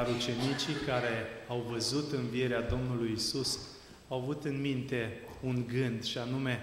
Iar ucenicii care au văzut învierea Domnului Isus au avut în minte un gând și anume,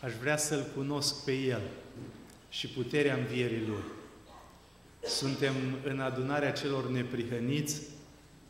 aș vrea să-L cunosc pe El și puterea învierii Lui. Suntem în adunarea celor neprihăniți,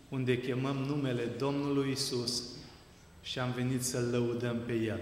unde chemăm numele Domnului Isus și am venit să-L lăudăm pe El.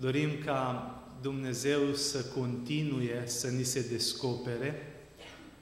Dorim ca Dumnezeu să continue să ni se descopere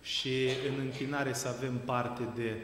și în închinare să avem parte de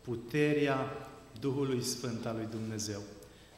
puterea Duhului Sfânt al lui Dumnezeu.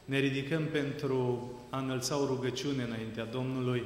Ne ridicăm pentru a înălța o rugăciune înaintea Domnului,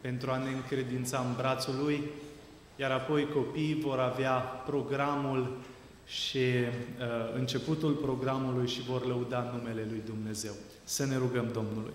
pentru a ne încredința în brațul Lui, iar apoi copiii vor avea programul și uh, începutul programului și vor lăuda numele Lui Dumnezeu. Să ne rugăm Domnului.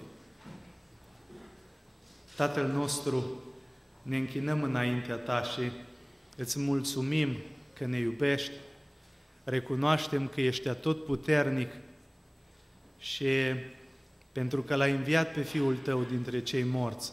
Tatăl nostru, ne închinăm înaintea Ta și îți mulțumim că ne iubești, recunoaștem că ești atot puternic și pentru că L-ai înviat pe Fiul Tău dintre cei morți,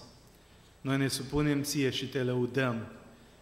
noi ne supunem Ție și Te lăudăm.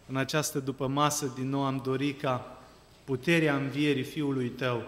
În această după masă din nou am dorit ca puterea învierii Fiului Tău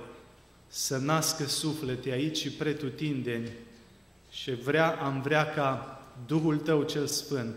să nască suflete aici și pretutindeni și vrea, am vrea ca Duhul Tău cel Sfânt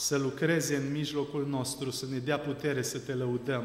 să lucreze în mijlocul nostru, să ne dea putere să Te lăudăm.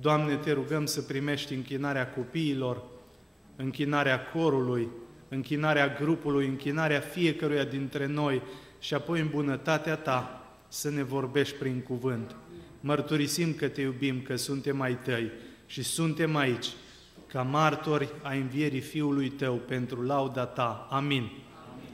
Doamne, Te rugăm să primești închinarea copiilor, închinarea corului, închinarea grupului, închinarea fiecăruia dintre noi și apoi în bunătatea Ta să ne vorbești prin cuvânt. Mărturisim că Te iubim, că suntem ai Tăi și suntem aici ca martori a învierii Fiului Tău pentru lauda Ta. Amin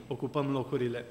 ocupăm locurile.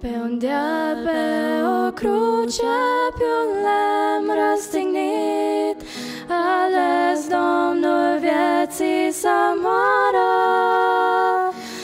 Pe un deal, pe o cruce, pe un lemn răstignit, Ales Domnul vieții să moară.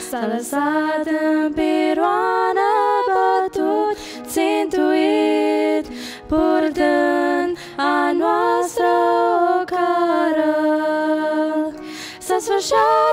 S-a lăsat în piroană bătut, țintuit, purtând a noastră o cară. S-a sfârșit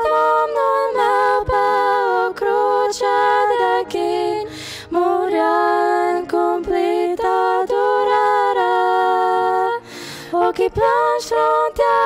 Transfrontea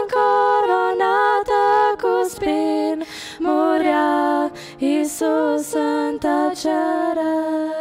încoronată cu spin Murea Iisus în tăcere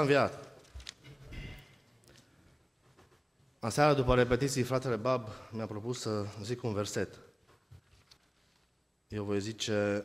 înviat. Aseară, după repetiții, fratele Bab mi-a propus să zic un verset. Eu voi zice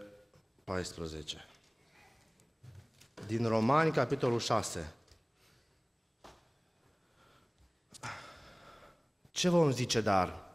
14. Din Romani, capitolul 6. Ce vom zice dar?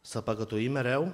Să păcătuim mereu?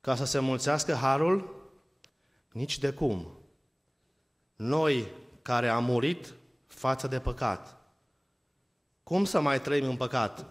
Ca să se mulțească harul? Nici de cum. Noi care am murit față de păcat. Cum să mai trăim în păcat?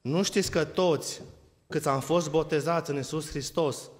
Nu știți că toți câți am fost botezați în Isus Hristos,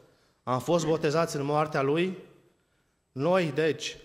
am fost botezați în moartea Lui? Noi, deci,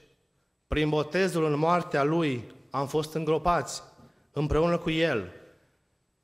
prin botezul în moartea Lui, am fost îngropați împreună cu El,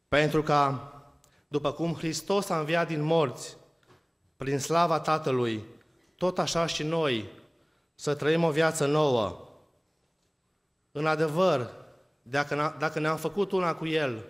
pentru ca, după cum Hristos a înviat din morți, prin slava Tatălui, tot așa și noi să trăim o viață nouă. În adevăr, dacă, dacă ne-am făcut una cu El,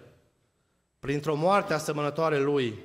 printr-o moarte asemănătoare Lui,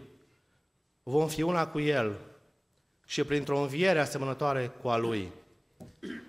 vom fi una cu El și printr-o înviere asemănătoare cu a Lui.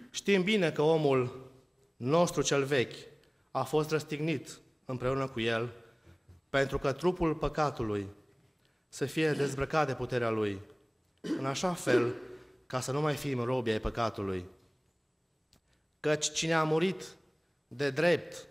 Știm bine că omul nostru cel vechi a fost răstignit împreună cu El, pentru că trupul păcatului să fie dezbrăcat de puterea Lui, în așa fel ca să nu mai fim robi ai păcatului. Căci cine a murit de drept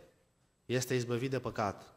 este izbăvit de păcat.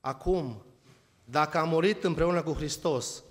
Acum, dacă am murit împreună cu Hristos,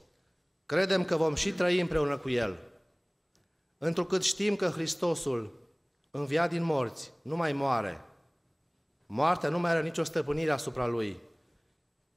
credem că vom și trăi împreună cu El. Întrucât știm că Hristosul, înviat din morți, nu mai moare. Moartea nu mai are nicio stăpânire asupra Lui,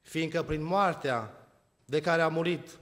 fiindcă prin moartea de care a murit,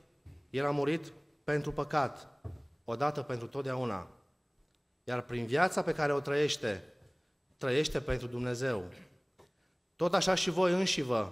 El a murit pentru păcat, odată pentru totdeauna. Iar prin viața pe care o trăiește, trăiește pentru Dumnezeu. Tot așa și voi înși vă,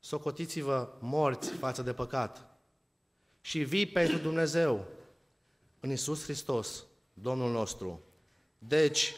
socotiți-vă morți față de păcat și vii pentru Dumnezeu în Isus Hristos, Domnul nostru. Deci,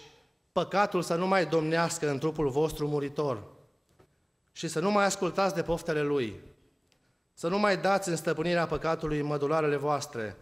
păcatul să nu mai domnească în trupul vostru muritor și să nu mai ascultați de poftele Lui, să nu mai dați în stăpânirea păcatului mădularele voastre,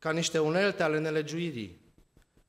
ca niște unelte ale nelegiuirii,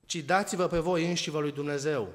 ci dați-vă pe voi înși vă lui Dumnezeu,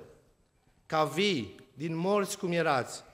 ca vii din morți cum erați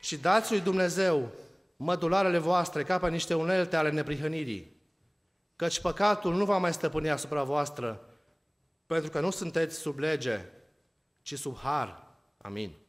și dați lui Dumnezeu mădularele voastre ca pe niște unelte ale neprihănirii, căci păcatul nu va mai stăpâni asupra voastră, pentru că nu sunteți sub lege, ci sub har. Amin.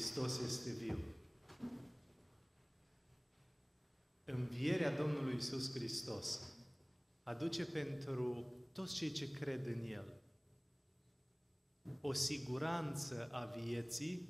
Hristos este viu. Învierea Domnului Isus Hristos aduce pentru toți cei ce cred în El o siguranță a vieții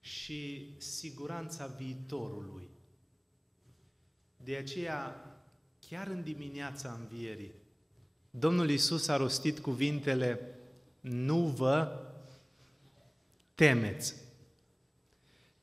și siguranța viitorului. De aceea, chiar în dimineața învierii, Domnul Isus a rostit cuvintele Nu vă temeți.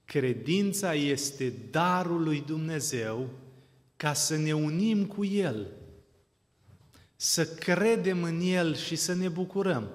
Credința este darul lui Dumnezeu ca să ne unim cu El, să credem în El și să ne bucurăm.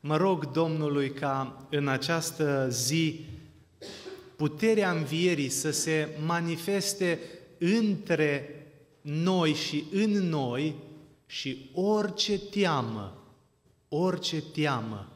Mă rog Domnului ca în această zi puterea învierii să se manifeste între noi și în noi și orice teamă, orice teamă,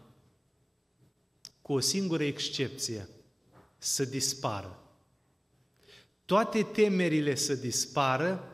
cu o singură excepție, să dispară. Toate temerile să dispară,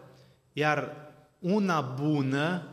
iar una bună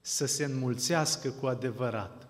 să se înmulțească cu adevărat.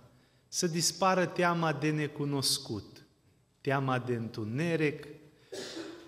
Să dispară teama de necunoscut, teama de întuneric,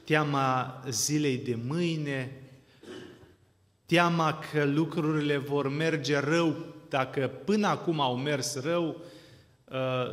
teama zilei de mâine, teama că lucrurile vor merge rău dacă până acum au mers rău, uh,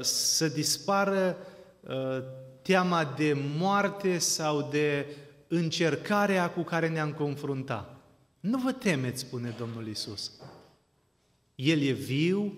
să dispară uh, teama de moarte sau de încercarea cu care ne-am confruntat. Nu vă temeți, spune Domnul Isus. El e viu,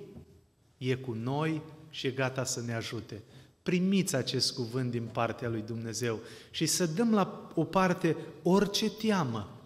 e cu noi și e gata să ne ajute. Primiți acest cuvânt din partea lui Dumnezeu și să dăm la o parte orice teamă,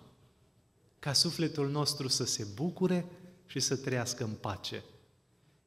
ca sufletul nostru să se bucure și să trăiască în pace.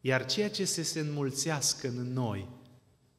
Iar ceea ce se se înmulțească în noi,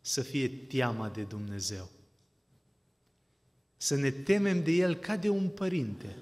să fie teama de Dumnezeu. Să ne temem de El ca de un părinte.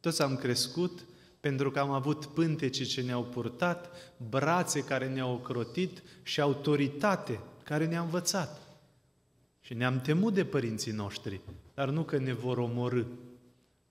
Toți am crescut pentru că am avut pântece ce ne-au purtat, brațe care ne-au ocrotit și autoritate care ne-a învățat. Și ne-am temut de părinții noștri, dar nu că ne vor omorâ.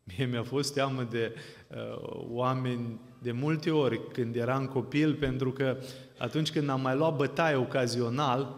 Mie mi-a fost teamă de uh, oameni de multe ori când eram copil, pentru că atunci când am mai luat bătaie ocazional,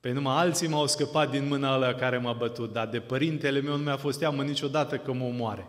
pe numai alții m-au scăpat din mâna ăla care m-a bătut, dar de părintele meu nu mi-a fost teamă niciodată că mă omoare.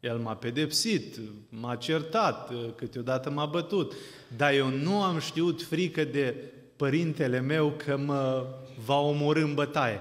El m-a pedepsit, m-a certat, câteodată m-a bătut, dar eu nu am știut frică de părintele meu că mă va omorâ în bătaie.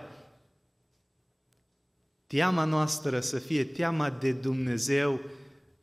Teama noastră să fie teama de Dumnezeu,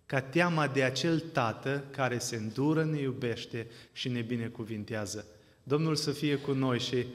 ca teama de acel Tată care se îndură, ne iubește și ne binecuvintează. Domnul să fie cu noi și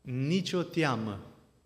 nicio teamă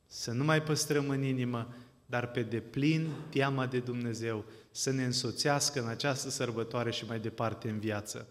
să nu mai păstrăm în inimă, dar pe deplin teama de Dumnezeu să ne însoțească în această sărbătoare și mai departe în viață.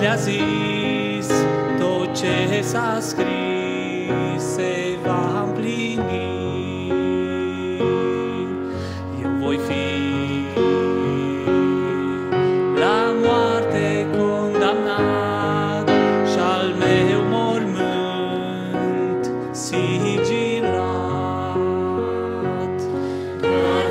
Le-a zis Tot ce s-a scris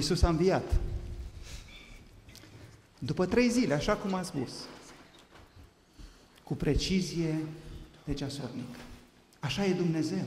Și Domnul Isus a înviat. După trei zile, așa cum a spus, cu precizie de ceasornic. Așa e Dumnezeu.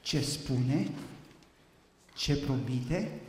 Ce spune, ce promite,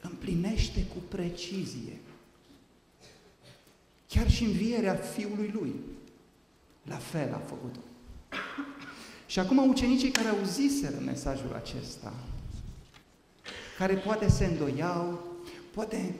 împlinește cu precizie. Chiar și învierea Fiului Lui, la fel a făcut-o. Și acum ucenicii care auziseră mesajul acesta, care poate se îndoiau, poate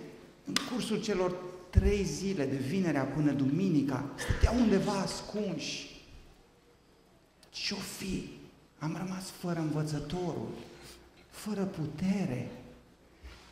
în cursul celor trei zile, de vinerea până duminica, stăteau undeva ascunși. Ce-o fi? Am rămas fără învățătorul, fără putere.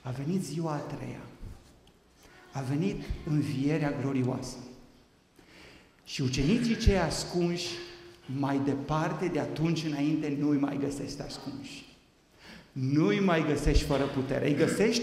A venit ziua a treia. A venit învierea glorioasă. Și ucenicii cei ascunși, mai departe de atunci înainte, nu-i mai găsești ascunși. Nu-i mai găsești fără putere, îi găsești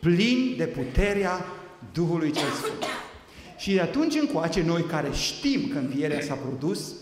plini de puterea Duhului cel Sfânt. Și de atunci încoace, noi care știm că învierea s-a produs,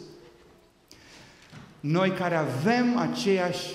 noi care avem aceeași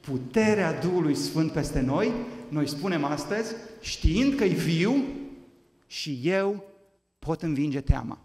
putere a Duhului Sfânt peste noi, noi spunem astăzi, știind că e viu și eu pot învinge teama.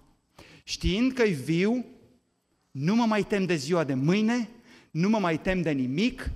Știind că e viu, nu mă mai tem de ziua de mâine, nu mă mai tem de nimic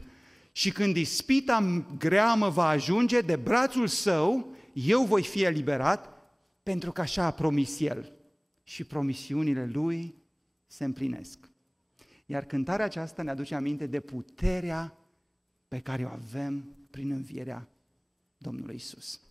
și când ispita grea mă va ajunge, de brațul său eu voi fi eliberat pentru că așa a promis el. Și promisiunile lui se împlinesc. Iar cântarea aceasta ne aduce aminte de puterea pe care o avem prin învierea Domnului Isus.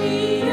me.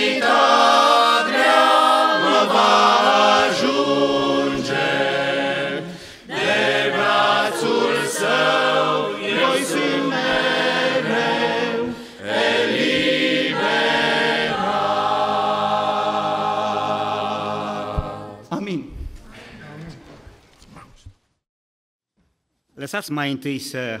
Lăsați mai întâi să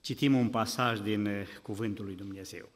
citim un pasaj din eh, Cuvântul lui Dumnezeu.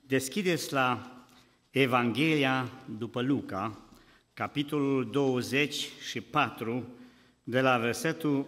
Deschideți la Evanghelia după Luca, capitolul 24, de la versetul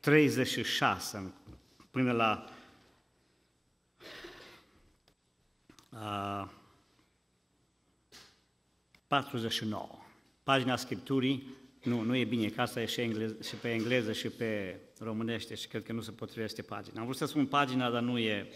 36 până la a, 49. Pagina Scripturii, nu, nu e bine, că asta e și, englez, și pe engleză și pe românește și cred că nu se potrivește pagina. Am vrut să spun pagina, dar nu e,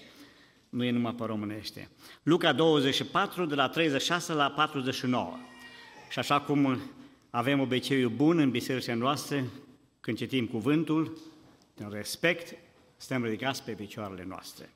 nu e numai pe românește. Luca 24, de la 36 la 49. Și așa cum avem obiceiul bun în bisericile noastre, când citim cuvântul, în respect, stăm ridicați pe picioarele noastre.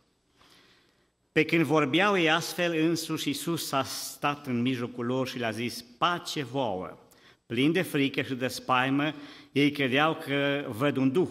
Pe când vorbeau ei astfel, însuși Iisus a stat în mijlocul lor și le-a zis, pace vouă! Plin de frică și de spaimă, ei credeau că văd un duh.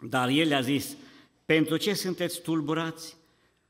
Dar El le-a zis, pentru ce sunteți tulburați?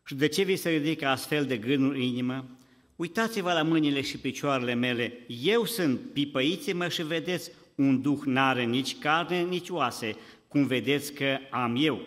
Și de ce vi se ridică astfel de gânduri în inimă? Uitați-vă la mâinile și picioarele mele, eu sunt, pipăiți-mă și vedeți, un duh n-are nici carne, nici oase, cum vedeți că am eu.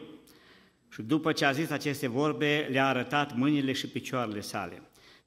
Și după ce a zis aceste vorbe, le-a arătat mâinile și picioarele sale.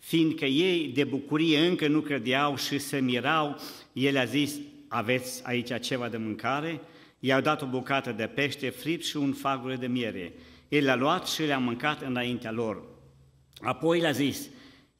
Fiindcă ei de bucurie încă nu credeau și se mirau, el a zis, aveți aici ceva de mâncare? I-au dat o bucată de pește fript și un fagure de miere. El le-a luat și le-a mâncat înaintea lor. Apoi le-a zis,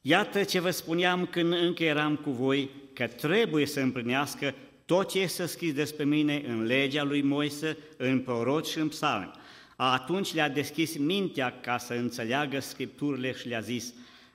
iată ce vă spuneam când încă eram cu voi, că trebuie să împlinească tot ce este scris despre mine în legea lui Moise, în proroci și în psalmi. Atunci le-a deschis mintea ca să înțeleagă Scripturile și le-a zis,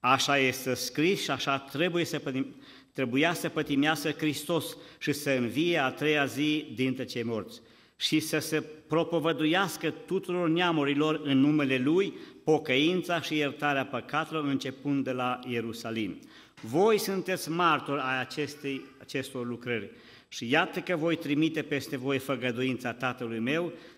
așa este scris și așa trebuie să pătim, trebuia să pătimească Hristos și să învie a treia zi dintre cei morți și să se propovăduiască tuturor neamurilor în numele Lui pocăința și iertarea păcatelor începând de la Ierusalim. Voi sunteți martori ai acestei, acestor lucrări. Și iată că voi trimite peste voi făgăduința Tatălui meu,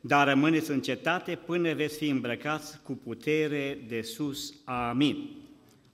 dar rămâneți în cetate până veți fi îmbrăcați cu putere de sus. Amin.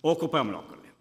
Ocupăm locurile.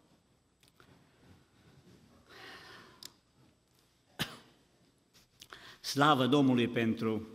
Slavă Domnului pentru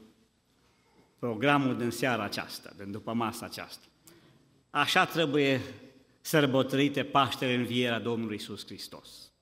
programul din seara aceasta, din după masa aceasta. Așa trebuie sărbătorite Paștele Învierea Domnului Iisus Hristos.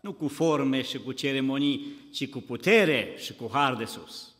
Nu cu forme și cu ceremonii, ci cu putere și cu har de sus.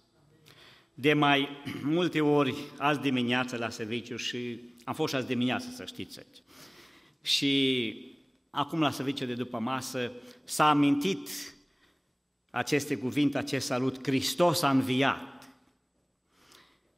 De mai multe ori, azi dimineață la serviciu și am fost și azi dimineață, să știți. Și acum la serviciu de după masă s-a amintit aceste cuvinte, acest salut, Hristos a înviat.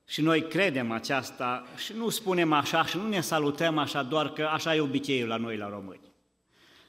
Și noi credem aceasta și nu spunem așa și nu ne salutăm așa doar că așa e obiceiul la noi la români.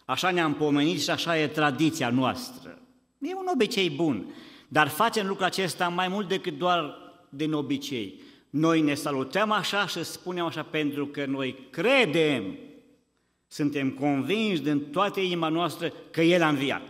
Așa ne-am pomenit și așa e tradiția noastră. E un obicei bun, dar facem lucrul acesta mai mult decât doar din obicei. Noi ne salutăm așa și spunem așa pentru că noi credem, suntem convinși din toată inima noastră că El a înviat.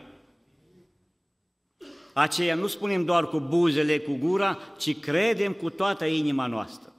Aceea nu spunem doar cu buzele, cu gura, ci credem cu toată inima noastră.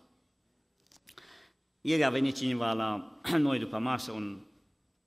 Ieri a venit cineva la noi după masă, un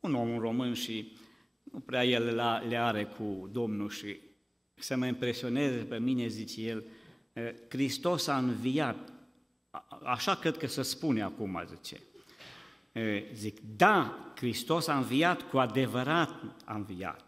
un om român și nu prea el le are cu Domnul și să mă impresioneze pe mine, zice el, Hristos a înviat, așa cred că se spune acum, zice. Zic, da, Hristos a înviat, cu adevărat a înviat.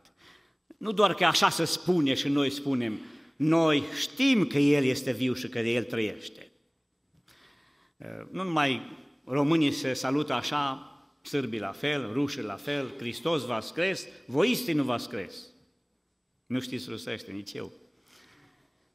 Nu doar că așa se spune și noi spunem, noi știm că El este viu și că El trăiește. Nu numai românii se salută așa, sârbii la fel, rușii la fel, Hristos va scres, voi istinu va scres. Nu știți rusește, nici eu.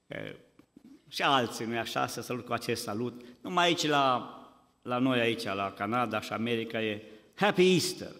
E, și alții, nu așa, să salut cu acest salut. Numai aici, la, la noi aici, la Canada și America, e Happy Easter.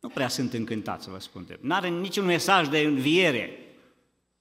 Nu prea sunt încântat să vă spun. Nu are niciun mesaj de înviere.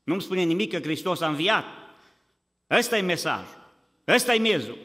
Nu-mi spune nimic că Hristos a înviat. Ăsta e mesaj. Ăsta e miezul.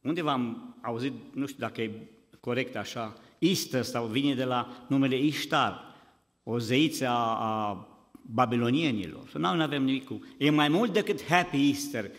Undeva am auzit, nu știu dacă e corect așa, Easter sau vine de la numele Ishtar, o zeiță a, a babilonienilor. Să nu avem nimic cu... E mai mult decât Happy Easter.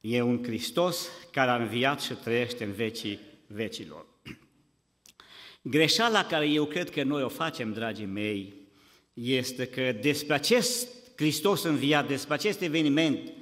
E un Hristos care a înviat și trăiește în vecii vecilor. Greșeala care eu cred că noi o facem, dragii mei, este că despre acest Hristos înviat, despre acest eveniment,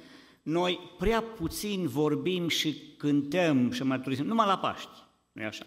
noi prea puțin vorbim și cântăm și mărturisim, numai la Paști, nu așa?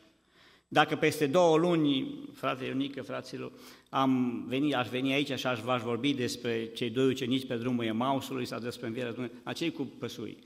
Dacă peste două luni, frate Ionică, fraților, am venit, aș veni aici și aș v-aș vorbi despre cei doi ucenici pe drumul Emausului sau despre învierea Dumnezeu, acei cu păsui.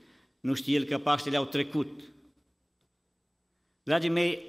Nu știe el că Paștele au trecut. Dragii mei,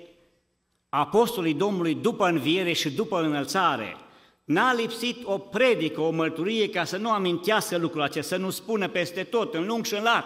apostolii Domnului după înviere și după înălțare, n-a lipsit o predică, o mărturie ca să nu amintească lucrul acesta, să nu spună peste tot, în lung și în lat.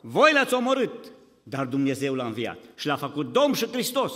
Voi l-ați omorât, dar Dumnezeu l-a înviat și l-a făcut Domn și Hristos.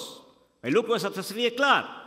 Păi lucrul ăsta trebuie să fie clar.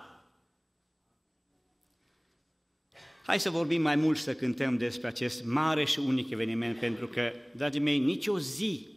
Hai să vorbim mai mult și să cântăm despre acest mare și unic eveniment, pentru că, dragii mei, nici o zi,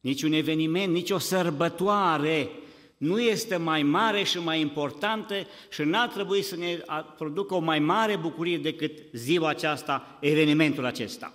nici un eveniment, nici o sărbătoare nu este mai mare și mai importantă și n-ar trebui să ne producă o mai mare bucurie decât ziua aceasta, evenimentul acesta.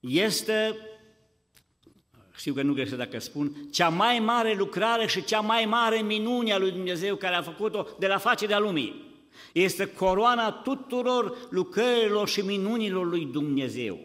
Este, știu că nu greșesc dacă spun, cea mai mare lucrare și cea mai mare minune a lui Dumnezeu care a făcut-o de la facerea lumii. Este coroana tuturor lucrărilor și minunilor lui Dumnezeu.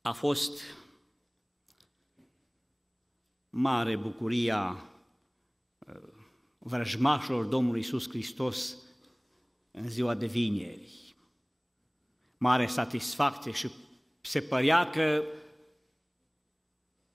A fost mare bucuria uh, vrăjmașilor Domnului Iisus Hristos în ziua de vineri. Mare satisfacție și se părea că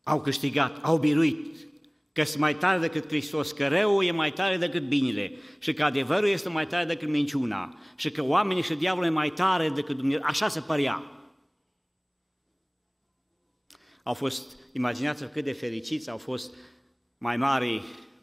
au câștigat, au biruit, că sunt mai tare decât Hristos, că răul e mai tare decât binele și că adevărul este mai tare decât minciuna și că oamenii și diavolul e mai tare decât Dumnezeu. Așa se părea. Au fost, imaginați-vă cât de fericiți au fost mai mari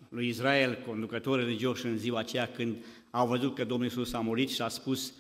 lui Israel, conducători religioși în ziua aceea când au văzut că Domnul Iisus a murit și a spus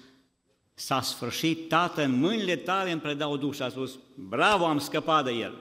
S-a sfârșit, Tată, în mâinile tale îmi predau Duh și a spus, bravo, am scăpat de el.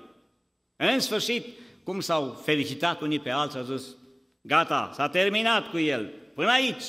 În sfârșit, cum s-au felicitat unii pe alții, au zis, gata, s-a terminat cu el, până aici.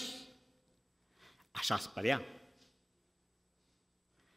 Așa se părea.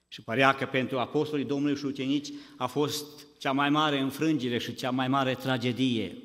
Și părea că pentru apostolii Domnului și ucenici a fost cea mai mare înfrângere și cea mai mare tragedie.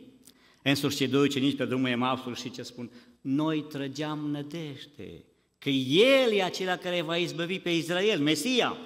Însuși cei doi ucenici pe drumul Emausul și ce spun? Noi trăgeam nădejde că El e acela care va izbăvi pe Israel, Mesia.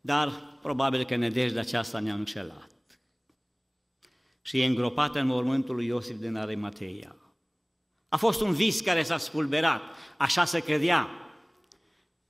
Dar probabil că nădejdea aceasta ne-a înșelat și e îngropată în mormântul lui Iosif din Arimateia. A fost un vis care s-a spulberat, așa se credea.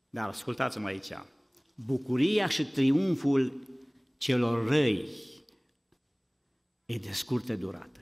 Dar ascultați-mă aici, bucuria și triumful celor răi e de scurtă durată.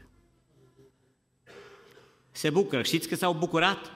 Se bucură. Știți că s-au bucurat?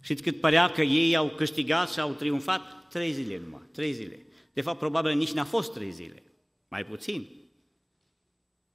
Știți cât părea că ei au câștigat și au triumfat? Trei zile numai, trei zile. De fapt, probabil nici n-a fost trei zile, mai puțin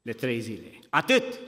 de trei zile. Atât!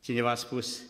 Cineva a spus,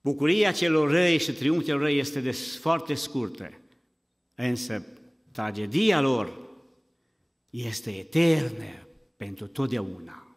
bucuria celor răi și triumful celor răi este de foarte scurtă, însă tragedia lor este eternă pentru totdeauna.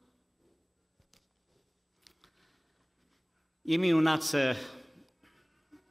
E minunat să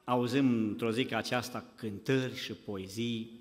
auzim într-o zi ca aceasta cântări și poezii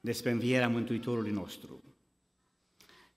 despre învierea Mântuitorului nostru.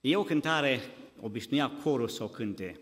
E o cântare, obișnuia corul să o cânte.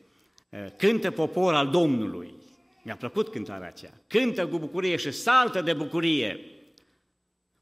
Cântă popor al Domnului. Mi-a plăcut cântarea aceea. Cântă cu bucurie și saltă de bucurie.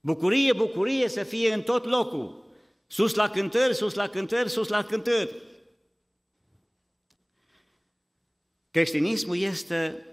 Bucurie, bucurie să fie în tot locul. Sus la cântări, sus la cântări, sus la cântări. Creștinismul este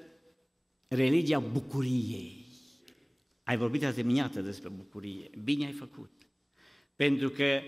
religia bucuriei. Ai vorbit azi dimineață despre bucurie. Bine ai făcut. Pentru că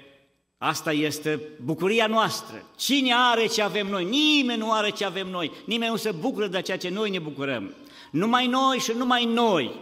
Asta este bucuria noastră. Cine are ce avem noi? Nimeni nu are ce avem noi. Nimeni nu se bucură de ceea ce noi ne bucurăm. Numai noi și numai noi.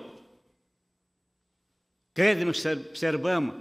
Credem și să observăm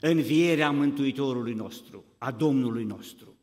învierea Mântuitorului nostru, a Domnului nostru.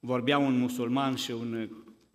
Vorbea un musulman și un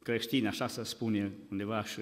creștin, așa să spune undeva și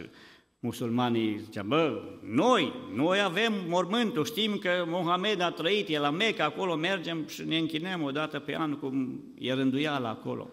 musulmanii zicea, bă, noi, noi avem mormântul, știm că Mohamed a trăit, e la Meca, acolo mergem și ne închinăm o dată pe an, cum e rânduiala acolo.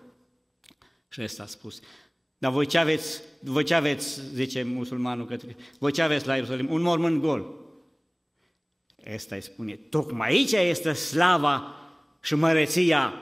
Și ăsta a spus, dar voi ce aveți, voi ce aveți, zice musulmanul către, voi ce aveți la Ierusalim? Un mormânt gol. Ăsta îi spune, tocmai aici este slava și măreția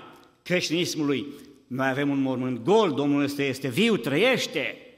creștinismului, Noi avem un mormânt gol, Domnul este, este viu, trăiește.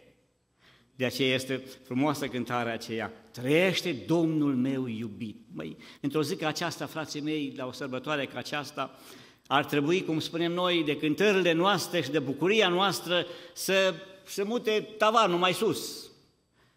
De aceea este frumoasă cântarea aceea. Trăiește Domnul meu iubit. Măi, într-o zi ca aceasta, frații mei, la o sărbătoare ca aceasta, ar trebui, cum spunem noi, de cântările noastre și de bucuria noastră să se mute tavanul mai sus,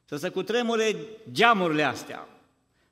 să se cutremure geamurile astea,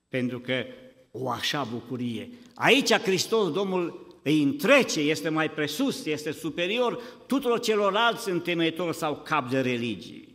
pentru că o așa bucurie. Aici Hristos, Domnul, îi întrece, este mai presus, este superior tuturor celorlalți întemeitori sau cap de religii.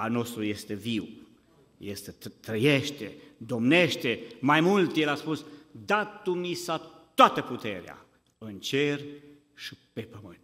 A nostru este viu, este trăiește, domnește, mai mult el a spus, dat tu mi s toată puterea, în cer și pe pământ.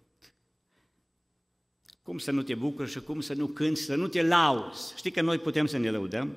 Cum să nu te bucuri și cum să nu cânti, să nu te lauzi. Știi că noi putem să ne lăudăm?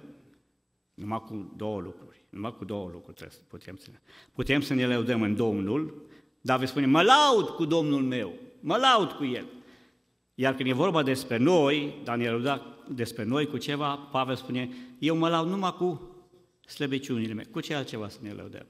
Numai cu două lucruri. Numai cu două lucruri trebuie, putem să ne... Putem să ne lăudăm în Domnul, David spune, mă laud cu Domnul meu, mă laud cu El. Iar când e vorba despre noi, Daniel lăuda despre noi cu ceva, Pavel spune, eu mă laud numai cu slăbiciunile mele, cu ce altceva să ne lăudăm.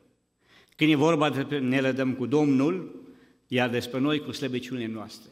Când e vorba de ne lăudăm cu Domnul, iar despre noi cu slăbiciunile noastre.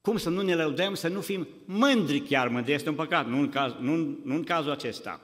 Cum să nu ne lăudăm, să nu fim mândri chiar, mândri este un păcat, nu în, caz, nu, nu în cazul acesta.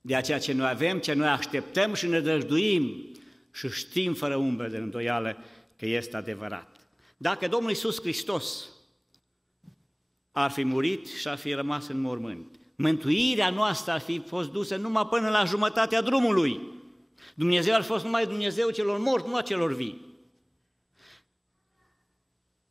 De aceea ce noi avem, ce noi așteptăm și ne dăjduim și știm fără umbră de îndoială că este adevărat. Dacă Domnul Iisus Hristos ar fi murit și ar fi rămas în mormânt, mântuirea noastră ar fi fost dusă numai până la jumătatea drumului. Dumnezeu ar fi fost numai Dumnezeu celor morți, nu a celor vii.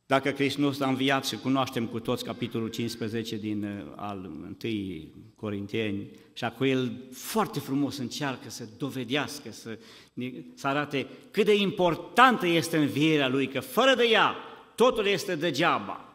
Dacă Hristos a înviat și cunoaștem cu toți capitolul 15 din uh, al 1 Corinteni, și acolo el foarte frumos încearcă să dovedească, să, să arate cât de importantă este învierea lui, că fără de ea totul este degeaba.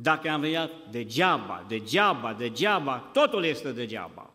Dacă am înviat, degeaba, degeaba, degeaba, totul este degeaba.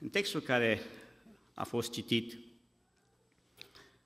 În textul care a fost citit,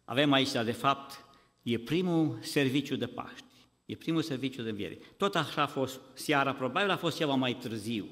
avem aici, de fapt, E primul serviciu de Paști, e primul serviciu de înviere. Tot așa a fost seara, probabil a fost ceva mai târziu.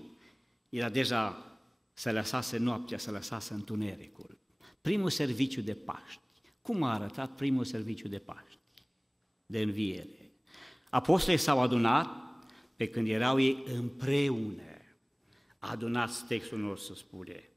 Era deja, să lăsase noaptea, să lăsase întunericul. Primul serviciu de Paști. Cum a arătat primul serviciu de Paști? De înviere. Apostolii s-au adunat pe când erau ei împreună. Adunați textul nostru, spune.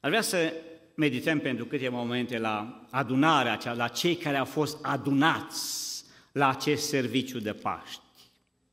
Ar vrea să medităm pentru câteva momente la adunarea aceea, la cei care au fost adunați la acest serviciu de Paști,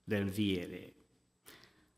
de înviere.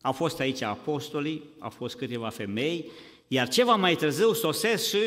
Au fost aici apostolii, au fost câteva femei, iar ceva mai târziu sosesc și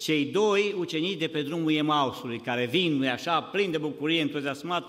cei doi ucenici de pe drumul Emausului, care vin, nu așa, plin de bucurie, entuziasmat,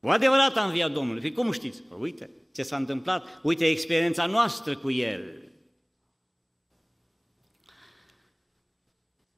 cu adevărat a înviat Domnul. Și cum știți? Păi uite ce s-a întâmplat, uite experiența noastră cu El.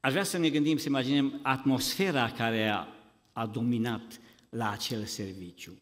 Aș vrea să ne gândim, să imaginăm atmosfera care a, a dominat la acel serviciu.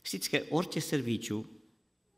Știți că orice serviciu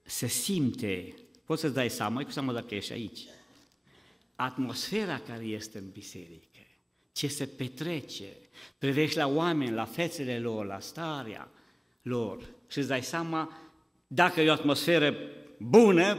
se simte, poți să-ți dai seama, cu seama dacă ești aici, atmosfera care este în biserică, ce se petrece, privești la oameni, la fețele lor, la starea lor și îți dai seama dacă e o atmosferă bună,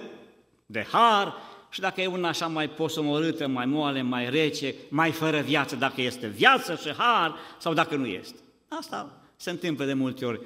de har, și dacă e una așa mai posomorâtă, mai moale, mai rece, mai fără viață, dacă este viață și har sau dacă nu este. Asta se întâmplă de multe ori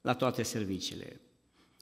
la toate serviciile.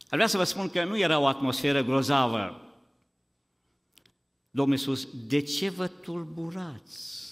Ar vrea să vă spun că nu era o atmosferă grozavă. Domnul Iisus, de ce vă tulburați?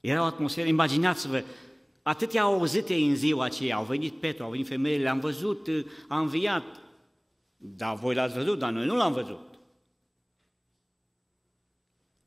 Era o atmosferă, imaginați-vă, atâtea auzite în ziua aceea, au venit Petru, au venit femeile, le-am văzut, a înviat. Da, voi l-ați văzut, dar noi nu l-am văzut.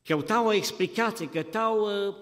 Căutau o explicație, căutau uh,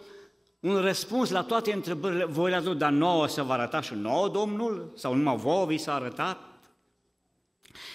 un răspuns la toate întrebările. Voi le dar nouă să vă arăta și nouă Domnul? Sau numai vouă vi s-a arătat?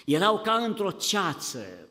Erau ca într-o ceață.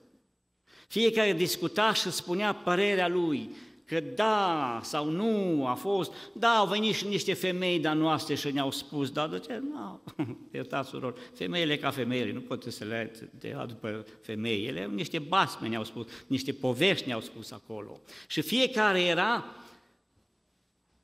Fiecare discuta și spunea părerea lui că da sau nu a fost, da, au venit și niște femei de noastre și ne-au spus, da, de ce? Nu, iertați rog, femeile ca femeile, nu pot să le ia după femei, ele niște basme ne-au spus, niște povești ne-au spus acolo. Și fiecare era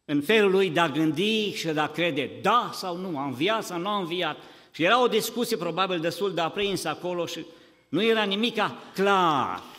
în felul lui de a gândi și de a crede, da sau nu, a înviat sau nu a înviat. Și era o discuție probabil destul de aprinsă acolo și nu era nimica clar.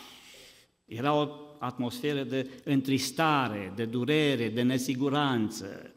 Era o atmosferă de întristare, de durere, de nesiguranță.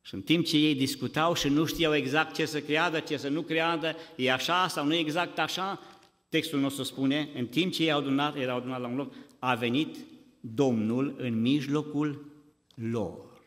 Și în timp ce ei discutau și nu știau exact ce să creadă, ce să nu creadă, e așa sau nu e exact așa, textul nostru spune, în timp ce ei au adunat, erau adunat la un loc, a venit Domnul în mijlocul lor.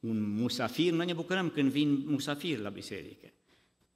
Un musafir, noi ne bucurăm când vin musafiri la biserică.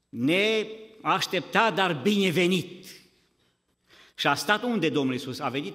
Ne aștepta, dar binevenit. Și a stat unde Domnul Iisus? A venit,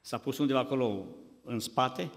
s-a pus undeva acolo în spate,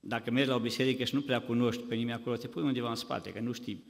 dacă mergi la o biserică și nu prea cunoști pe nimeni acolo, te pui undeva în spate, că nu știi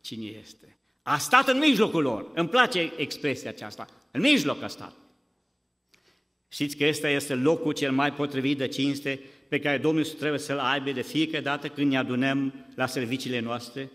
cine este. A stat în mijlocul lor. Îmi place expresia aceasta. În mijloc a stat. Știți că ăsta este locul cel mai potrivit de cinste pe care Domnul trebuie să-l aibă de fiecare dată când ne adunăm la serviciile noastre?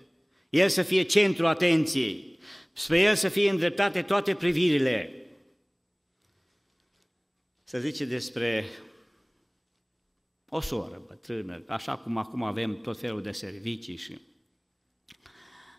El să fie centru atenției, spre El să fie îndreptate toate privirile. Să zice despre o soră bătrână, așa cum acum avem tot felul de servicii și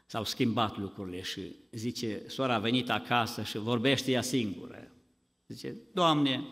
s-au schimbat lucrurile și zice, sora a venit acasă și vorbește ea singură. Zice, Doamne,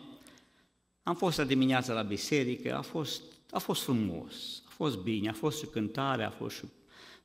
am fost dimineața la biserică, a fost, a fost frumos, a fost bine, a fost și cântare, a fost și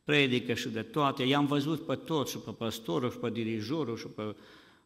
predică și de toate. I-am văzut pe toți, și pe păstorul, și pe dirijorul, și pe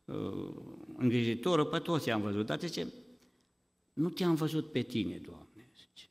uh, îngrijitorul, pe toți i-am văzut. Dar zice, nu te-am văzut pe tine, Doamne. Zice.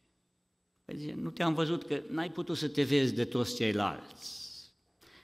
Păi zice, nu te-am văzut că n-ai putut să te vezi de toți ceilalți.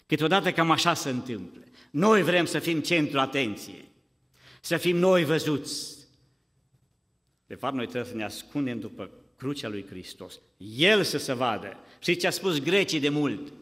Câteodată cam așa se întâmplă. Noi vrem să fim centru atenției, să fim noi văzuți. De fapt, noi trebuie să ne ascundem după crucea lui Hristos. El să se vadă. Și ce a spus grecii de mult,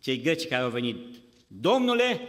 cei greci care au venit, Domnule,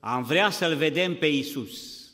am vrea să-L vedem pe Isus.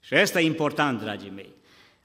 Și asta e important, dragii mei.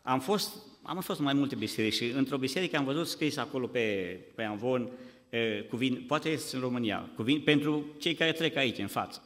Am fost, am fost în mai multe biserici și într-o biserică am văzut scris acolo pe, pe Anvon, cuvinte, poate este în România, cuvinte, pentru cei care trec aici, în față.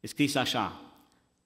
E scris așa,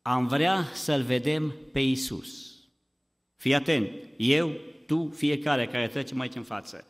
am vrea să-L vedem pe Isus. Fii atent, eu, tu, fiecare care trece aici în față.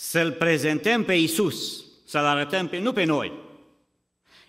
Să-L prezentăm pe Isus, să-L arătăm pe, nu pe noi.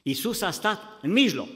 Isus a stat în mijloc,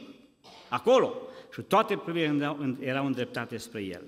acolo, și toate privirile erau îndreptate spre El.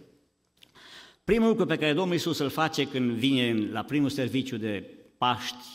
Primul lucru pe care Domnul Iisus îl face când vine la primul serviciu de Paști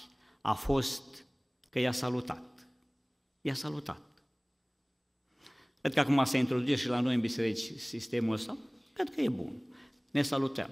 a fost că i-a salutat. I-a salutat. Cred că acum se introduce și la noi în biserici sistemul ăsta. Cred că e bun. Ne salutăm.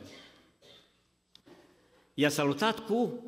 I-a salutat cu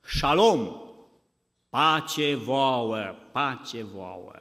shalom, pace vouă, pace vouă.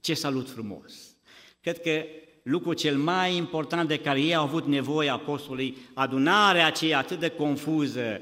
Ce salut frumos! Cred că lucrul cel mai important de care ei au avut nevoie apostolii, adunarea aceea atât de confuză,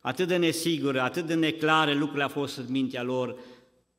atât de nesigură, atât de neclare lucrurile au fost în mintea lor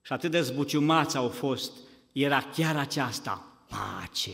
și atât de zbuciumați au fost, era chiar aceasta, pace.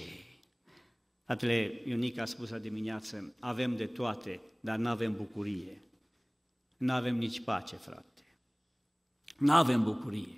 Fratele Ionica a spus la dimineață, avem de toate, dar nu avem bucurie. Nu avem nici pace, frate. Nu avem bucurie.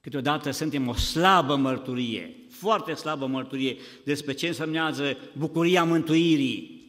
Câteodată suntem o slabă mărturie, foarte slabă mărturie despre ce însemnează bucuria mântuirii.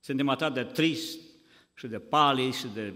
Suntem atât de trist și de pali și de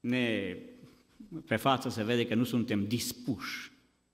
ne pe față se vede că nu suntem dispuși.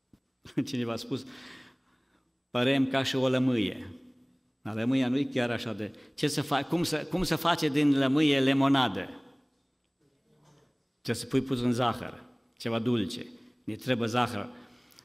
Cineva a spus, părem ca și o lămâie. Dar lămâia nu e chiar așa de... Ce să fac, cum, să, cum să face din lămâie lemonadă? Ce să pui puțin zahăr ceva dulce, ne trebuie zahăr.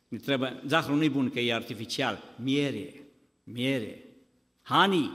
Ne trebuie, zahărul nu e bun că e artificial, miere, miere, honey,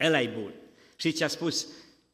ăla e bun. Și ce a spus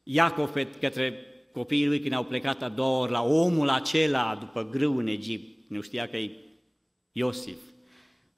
Iacov către copiii lui când au plecat a doua ori la omul acela după grâu în Egipt, nu știa că e Iosif.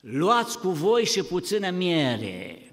Luați cu voi și puțină miere.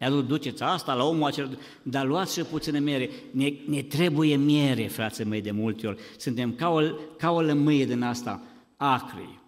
Ne duceți asta la omul acela, dar luați și puțină miere. Ne, ne trebuie miere, frații mei, de multe ori. Suntem ca o, ca o lămâie din asta, acri.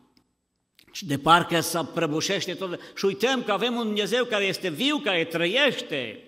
Și de parcă să prăbușește tot. Și uităm că avem un Dumnezeu care este viu, care trăiește.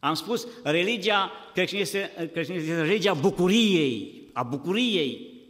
Am spus, religia creștinistă este, este religia bucuriei, a bucuriei.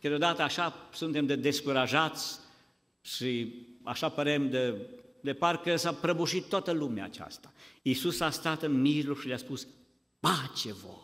Câteodată așa suntem de descurajați și așa părem de de parcă s-a prăbușit toată lumea aceasta. Iisus a stat în mijloc și le-a spus, pace vouă!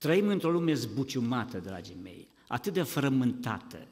Trăim într-o lume zbuciumată, dragii mei, atât de frământată,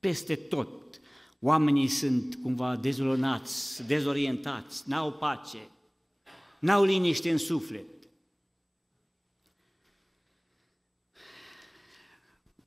peste tot. Oamenii sunt cumva dezolonați, dezorientați, n-au pace, n-au liniște în suflet.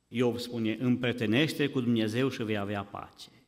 Iov spune, împretenește cu Dumnezeu și vei avea pace.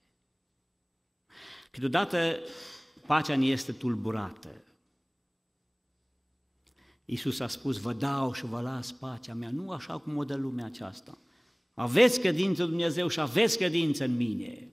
Câteodată pacea ne este tulburată. Iisus a spus, vă dau și vă las pacea mea, nu așa cum o dă lumea aceasta. Aveți credință în Dumnezeu și aveți credință în mine.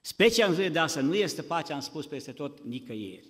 Specia în zilele de asta nu este pacea, am spus peste tot, nicăieri.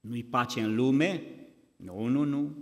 Nu-i pace în lume? Nu, nu, nu.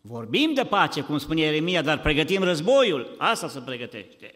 Vorbim de pace, cum spune Ieremia, dar pregătim războiul. Asta se pregătește.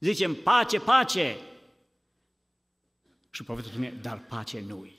Zicem pace, pace. Și profetul spune, dar pace nu-i.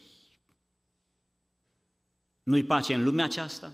Nu-i pace în lumea aceasta,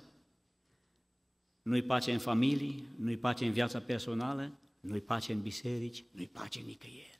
nu-i pace în familii, nu-i pace în viața personală, nu-i pace în biserici, nu-i pace nicăieri.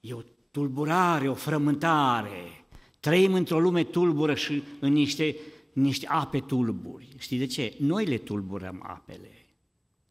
E o tulburare, o frământare. Trăim într-o lume tulbură și în niște, niște ape tulburi. Știți de ce? Noi le tulburăm apele.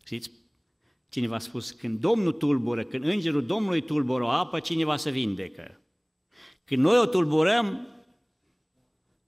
Știți? Cineva a spus, când Domnul tulbură, când îngerul Domnului tulbură o apă, cineva se vindecă. Când noi o tulburăm,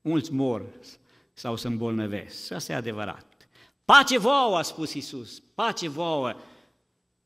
mulți mor sau se îmbolnăvesc. Și asta e adevărat. Pace vouă, a spus Isus, pace vouă,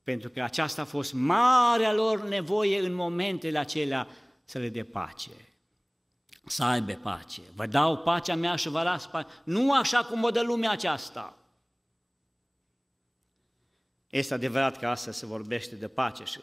pentru că aceasta a fost marea lor nevoie în momentele acelea să le dea pace. Să aibă pace. Vă dau pacea mea și vă las pace. Nu așa cum o dă lumea aceasta. Este adevărat că astăzi se vorbește de pace și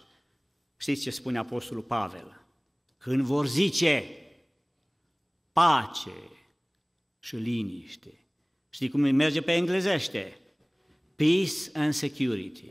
știți ce spune Apostolul Pavel? Când vor zice pace și liniște. Știi cum merge pe englezește? Peace and security.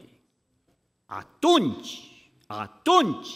Atunci, atunci,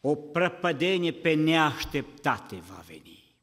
o prăpădenie pe neașteptate va veni.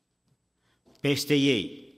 Peste ei.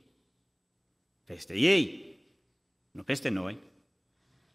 Peste ei, nu peste noi.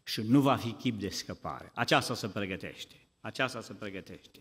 Și nu va fi chip de scăpare. Aceasta se pregătește. Aceasta se pregătește.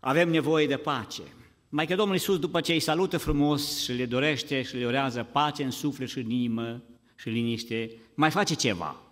Avem nevoie de pace. Mai că Domnul Iisus, după ce îi salută frumos și le dorește și le urează pace în suflet și în inimă și liniște, mai face ceva.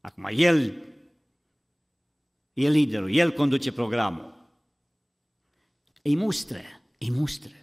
Acum, El e liderul, El conduce programul. Îi mustră, îi mustră.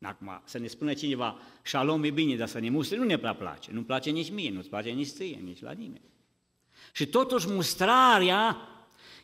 Acum, să ne spună cineva, șalom e bine, dar să ne mustre nu ne prea place. Nu-mi place nici mie, nu-ți place nici ție, nici la nimeni. Și totuși mustrarea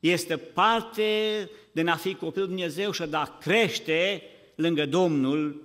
este parte de a fi copilul Dumnezeu și de a crește lângă Domnul,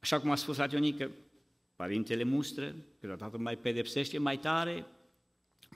așa cum a spus Ationică, părintele mustră, câteodată mai pedepsește mai tare,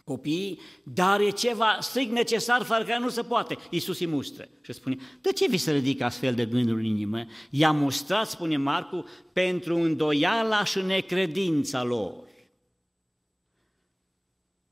copiii, dar e ceva strict necesar fără care nu se poate. Iisus îi mustră și spune, de ce vi se ridică astfel de gânduri în inimă? I-a mustrat, spune Marcu, pentru îndoiala și necredința lor.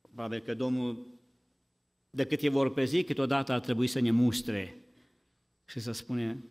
Probabil că Domnul de câte vor pe zi, câteodată ar trebui să ne mustre și să spune,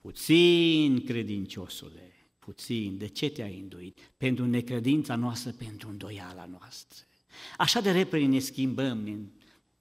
puțin credinciosule, puțin, de ce te-ai înduit? Pentru necredința noastră, pentru îndoiala noastră. Așa de repede ne schimbăm în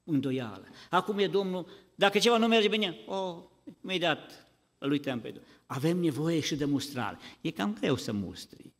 îndoială. Acum e Domnul, dacă ceva nu merge bine, o, oh, imediat îl uităm pe Domnul. Avem nevoie și de mustrare. E cam greu să mustri.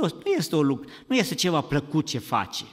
Nu este, o lucru, nu este ceva plăcut ce face.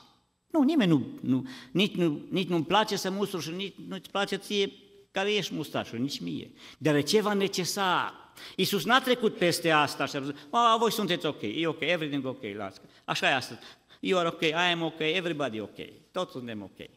Nu, nimeni nu, nu nici, nu, nici nu-mi place să mustru și nici nu-ți place ție care ești mustașul, nici mie. Dar e ceva necesar. Iisus n-a trecut peste asta și a zis, voi sunteți ok, e ok, everything ok, lasă. Așa e astăzi. You are ok, I am ok, everybody ok. Toți suntem ok.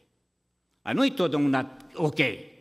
A nu-i totdeauna ok.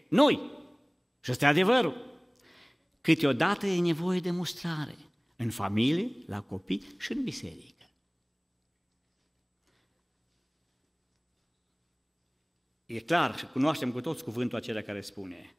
Nu-i. Și ăsta e adevărul. Câteodată e nevoie de mustrare. În familie, la copii și în biserică. E clar și cunoaștem cu toți cuvântul acela care spune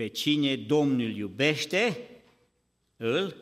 pe cine Domnul iubește, îl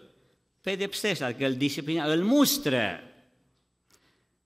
pedepsește, adică îl disciplinează, îl mustră.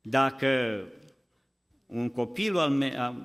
Dacă un copil al meu,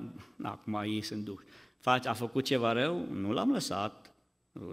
acum ei sunt duși, a făcut ceva rău, nu l-am lăsat,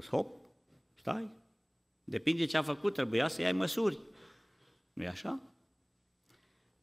hop, stai, depinde ce a făcut, trebuia să iei măsuri. nu e așa?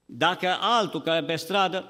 Dacă altul care pe stradă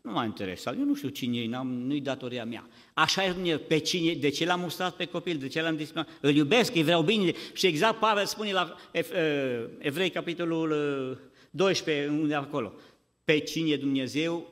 nu m-a interesat, eu nu știu cine e, n-am, nu-i datoria mea. Așa e pe cine, de ce l-am mustrat pe copil, de ce l-am disciplinat, îl iubesc, îi vreau bine. Și exact Pavel spune la Evrei, capitolul 12, unde acolo, pe cine Dumnezeu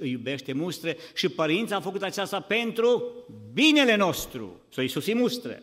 îi iubește mustre și părinții au făcut aceasta pentru binele nostru, să îi susi mustre.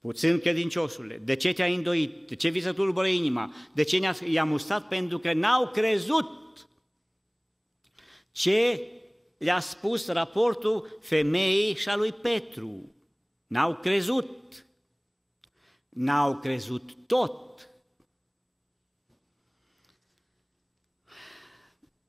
Puțin credinciosule, de ce te-ai îndoit, de ce vi se tulbură inima, de ce i-a mustat? Pentru că n-au crezut ce le-a spus raportul femeii și a lui Petru. N-au crezut. N-au crezut tot.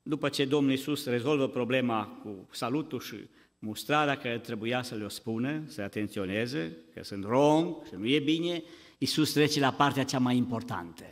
După ce Domnul Iisus rezolvă problema cu salutul și mustrarea care trebuia să le-o spună, să atenționeze, că sunt wrong, că nu e bine, Iisus trece la partea cea mai importantă,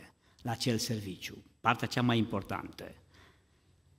la cel serviciu, partea cea mai importantă.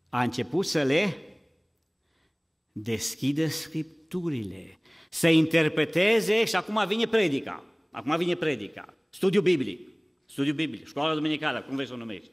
A început să le deschidă Scripturile, să interpreteze și acum vine predica, acum vine predica, studiu biblic, studiu biblic, școala duminicală, cum vrei să o numești.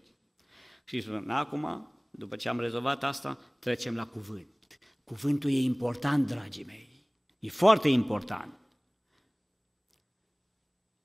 Și spune, acum, după ce am rezolvat asta, trecem la cuvânt. Cuvântul e important, dragii mei, e foarte important.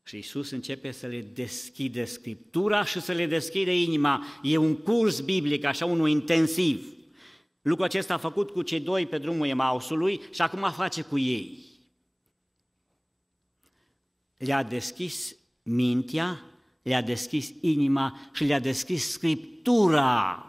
Și Isus începe să le deschide Scriptura și să le deschide inima. E un curs biblic, așa unul intensiv. Lucrul acesta a făcut cu cei doi pe drumul Emausului și acum face cu ei. Le-a deschis mintea, le-a deschis inima și le-a deschis Scriptura.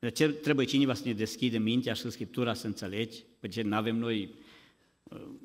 De ce trebuie cineva să ne deschide mintea și Scriptura să înțelegi? Pe ce nu avem noi,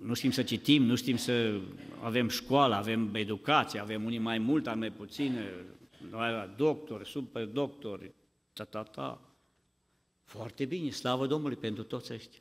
nu știm să citim, nu știm să avem școală, avem educație, avem unii mai mult, mai puține, noi doctori, super doctori, ta, ta, ta. Foarte bine, slavă Domnului pentru toți ăștia.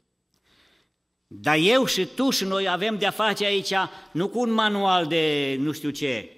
Dar eu și tu și noi avem de-a face aici nu cu un manual de nu știu ce,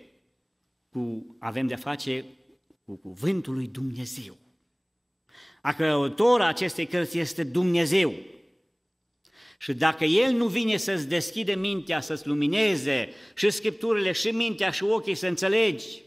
cu, avem de-a face cu cuvântul lui Dumnezeu. A că autorul acestei cărți este Dumnezeu. Și dacă El nu vine să-ți deschide mintea, să-ți lumineze și Scripturile, și mintea, și ochii să înțelegi,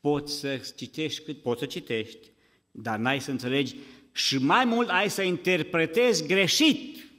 poți să citești cât poți să citești, dar n-ai să înțelegi și mai mult ai să interpretezi greșit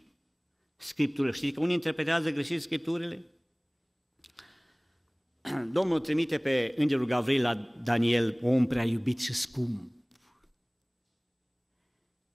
Scripturile. Știți că unii interpretează greșit Scripturile? Domnul trimite pe Îngerul Gavril la Daniel, om prea iubit și scump.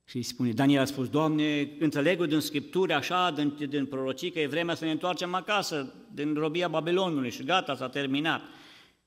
Și îi spune, Daniel a spus, Doamne, înțeleg din Scripturi așa, din, din prorocii, că e vremea să ne întoarcem acasă, din robia Babilonului și gata, s-a terminat.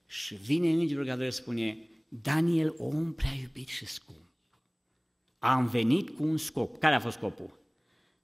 Și vine Îngerul Gavril spune, Daniel, om prea iubit și scump, am venit cu un scop. Care a fost scopul?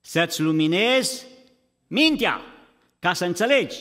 Să-ți luminezi mintea, ca să înțelegi.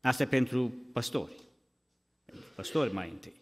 Asta e pentru păstori. Pentru păstori mai întâi.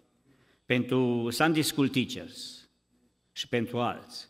Pentru Sunday School Teachers și pentru alți.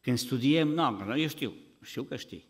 Când studiem, nu, eu știu, știu că știi.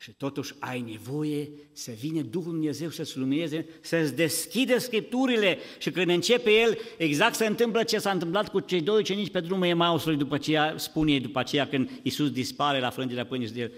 Și totuși ai nevoie să vină Duhul Dumnezeu să-ți lumineze, să-ți deschide Scripturile și când începe El, exact se întâmplă ce s-a întâmplat cu cei doi ucenici pe drumul Emausului după aceea, spune după aceea când Iisus dispare la frângerea pâinii de El.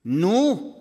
Nu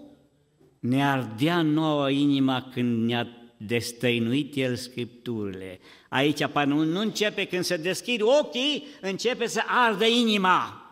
ne ardea nouă inima când ne-a destăinuit El Scripturile. Aici nu, nu începe când se deschid ochii, începe să ardă inima.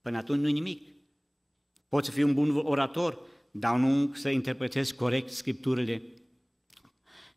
Până atunci nu nimic. Poți să fii un bun orator, dar nu să interpretezi corect Scripturile.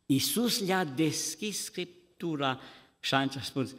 Iisus le-a deschis Scriptura și a spus,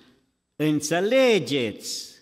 înțelegeți,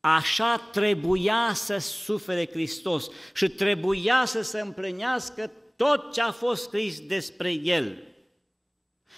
așa trebuia să sufere Hristos și trebuia să se împlinească tot ce a fost scris despre El.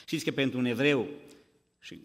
Știți că pentru un evreu, și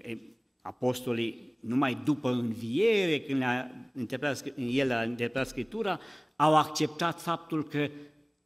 apostolii, numai după înviere, când le-a interpretat, el a interpretat Scriptura, au acceptat faptul că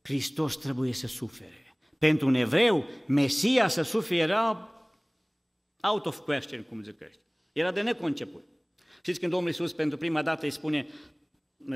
Hristos trebuie să sufere. Pentru un evreu, Mesia să sufere era out of question, cum zic ăștia. Era de neconceput. Știți când Domnul Iisus pentru prima dată îi spune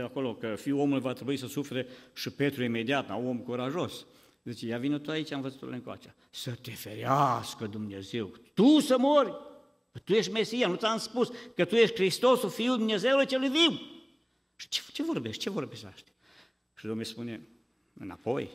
acolo că fiul omului va trebui să sufere și Petru imediat, un om curajos. Zice, ia vină tu aici, am văzut-o încoace. Să te ferească Dumnezeu, tu să mori, că tu ești Mesia, nu ți-am spus că tu ești Hristosul, Fiul Dumnezeului celui viu. Și ce, ce vorbești? Ce vorbești asta? Și Domnul spune, înapoi,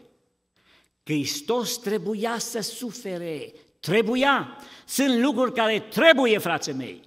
Hristos trebuia să sufere Trebuia. Sunt lucruri care trebuie, frații mei.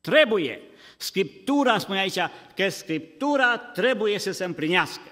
Trebuie. Scriptura spune aici că Scriptura trebuie să se împlinească.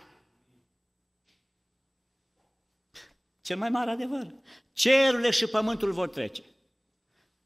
Cel mai mare adevăr. Cerurile și pământul vor trece.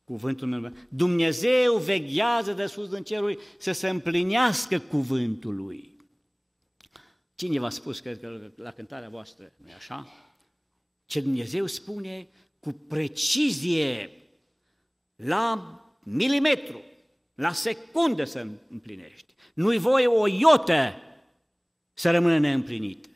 Cuvântul meu. Dumnezeu veghează de sus în ceruri să se împlinească cuvântul lui. Cine v-a spus că la cântarea voastră, nu așa? Ce Dumnezeu spune cu precizie, la milimetru, la secundă să împlinești. Nu-i voie o iotă să rămână neîmplinit.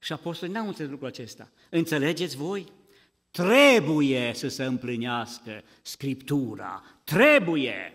Și apostolii n-au înțeles lucrul acesta. Înțelegeți voi? Trebuie să se împlinească Scriptura. Trebuie!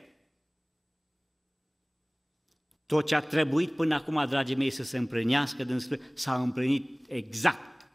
Tot ce a trebuit până acum, dragii mei, să se împlinească din s-a împlinit exact.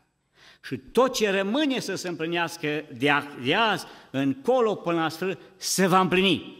Și tot ce rămâne să se împlinească de, de azi încolo până la sfârșit, se va împlini.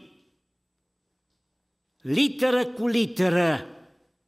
Literă cu literă,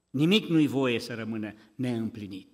nimic nu-i voie să rămână neîmplinit.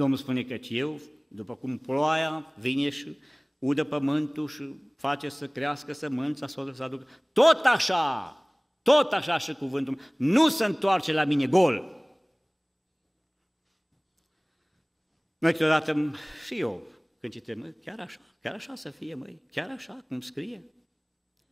Domnul spune că eu, după cum ploaia vine și udă pământul și face să crească sămânța, să aducă, tot așa, tot așa și cuvântul nu se întoarce la mine gol. Noi câteodată, și eu, când citim, chiar așa, chiar așa să fie, măi, chiar așa, cum scrie.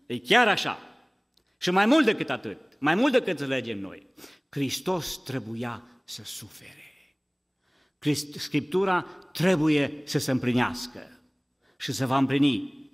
E chiar așa. Și mai mult decât atât, mai mult decât înțelegem noi, Hristos trebuia să sufere. Scriptura trebuie să se împlinească și să va împlini.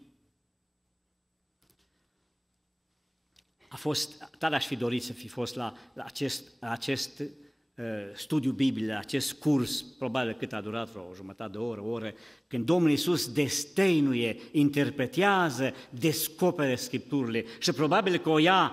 A fost, tare aș fi dorit să fi fost la, la acest, la acest uh, studiu biblic, la acest curs, probabil cât a durat vreo o jumătate de oră, o oră, când Domnul Iisus destăinuie, interpretează, descopere Scripturile și probabil că o ia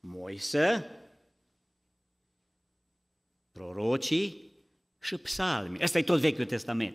Moise, prorocii și psalmi. Asta e tot Vechiul Testament.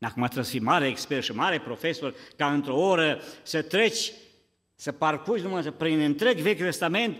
Acum trebuie să fii mare expert și mare profesor ca într-o oră să treci, să parcurgi numai prin întreg Vechiul Testament,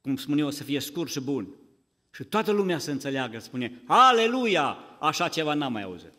cum spun eu, să fie scurt și bun. Și toată lumea să înțeleagă, spune, Aleluia! Așa ceva n-am mai auzit.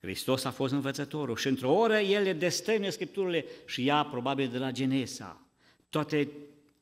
Hristos a fost învățătorul și într-o oră el le destăinuie Scripturile și ia probabil de la Genesa toate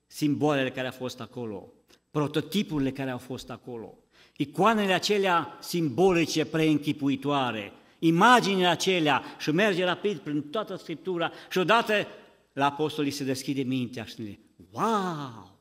simbolele care au fost acolo, prototipurile care au fost acolo, icoanele acelea simbolice preînchipuitoare, imaginile acelea și merge rapid prin toată Scriptura și odată la apostolii se deschide mintea și spune, wow,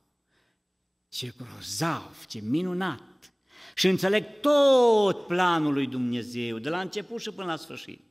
ce grozav, ce minunat! Și înțeleg tot planul lui Dumnezeu, de la început și până la sfârșit.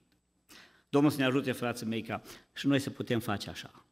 Domnul să ne ajute, frații mei, ca și noi să putem face așa.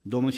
Domnul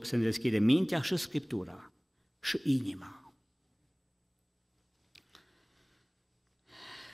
să ne deschide mintea și Scriptura și inima.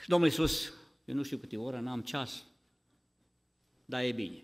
Și Domnul Iisus, eu nu știu câte oră, n-am ceas, dar e bine.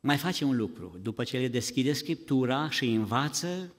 Mai face un lucru, după ce le deschide Scriptura și învață,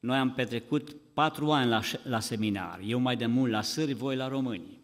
noi am petrecut patru ani la, la seminar, eu mai de mult la sâri, voi la români.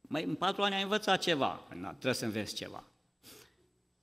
Mai în patru ani ai învățat ceva, trebuie să înveți ceva.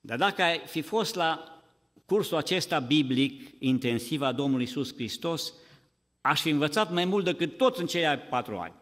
Dar dacă ai fi fost la cursul acesta biblic intensiv a Domnului Isus Hristos, aș fi învățat mai mult decât toți în cei patru ani.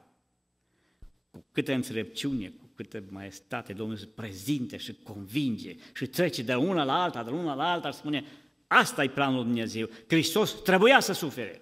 Cu câtă înțelepciune, cu câtă maestate Domnul se prezinte și convinge și trece de una la alta, de una la alta și spune, asta e planul lui Dumnezeu. Hristos trebuia să sufere.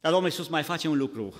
Dar Domnul Iisus mai face un lucru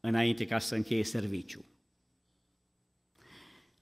înainte ca să încheie serviciu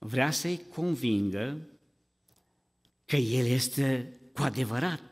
vrea să-i convingă că El este cu adevărat,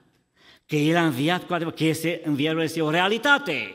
că El a înviat cu adevărat, că este, învierul este o realitate,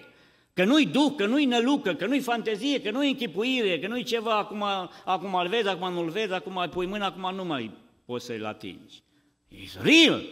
că nu-i duc, că nu-i nălucă, că nu-i fantezie, că nu-i închipuire, că nu-i ceva, acum, acum îl vezi, acum nu-l vezi, acum îi pui mâna, acum nu mai poți să-l atingi. It's real!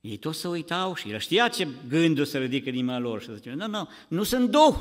Ei toți se uitau și el știa ce gândul se ridică în inima lor și zice, nu, nu, nu sunt duh,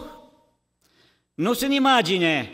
nu sunt imagine,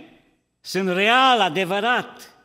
sunt real, adevărat.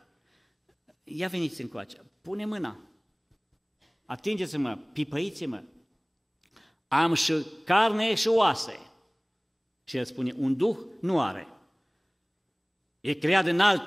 Ia veniți încoace, pune mâna, atingeți-mă, pipăiți-mă. Am și carne și oase. Și el spune, un duh nu are. E creat din alt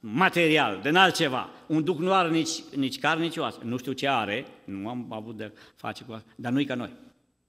material, din altceva. Un duh nu are nici, nici carne, nici oase. Nu știu ce are, nu am avut de face cu asta, dar nu-i ca noi.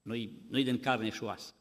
Nu-i, nu-i din carne și oase.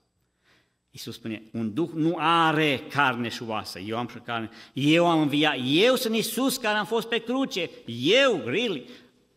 Iisus spune, un duh nu are carne și oasă, eu am și carne, eu am înviat, eu sunt Iisus care am fost pe cruce, eu, really,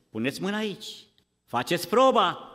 puneți mâna aici, faceți proba.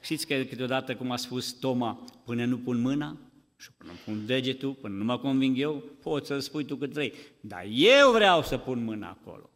Știți că câteodată, cum a spus Toma, până nu pun mâna și până nu pun degetul, până nu mă conving eu, poți să spui tu cât vrei, dar eu vreau să pun mâna acolo.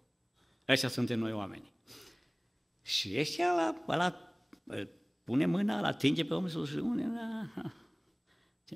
Așa suntem noi oameni. Și ăștia la, la, pune mâna, la atinge pe omul și spune,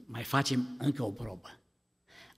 mai facem încă o probă.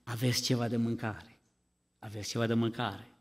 Aveți ceva de mâncare. Aveți ceva de mâncare.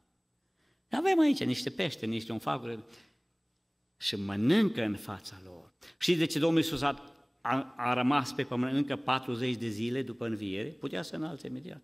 Avem aici niște pește, niște unfaguri și mănâncă în fața lor. Și de ce Domnul Iisus a, a, a rămas pe pământ încă 40 de zile după înviere? Putea să înalțe imediat.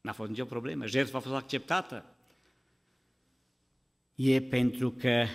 N-a fost nicio problemă. Jertfa a fost acceptată. E pentru că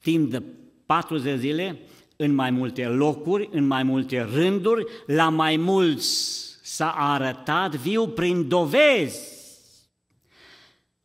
timp de 40 de zile în mai multe locuri, în mai multe rânduri, la mai mulți s-a arătat viu prin dovezi.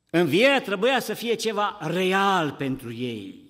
Învierea trebuia să fie ceva real pentru ei,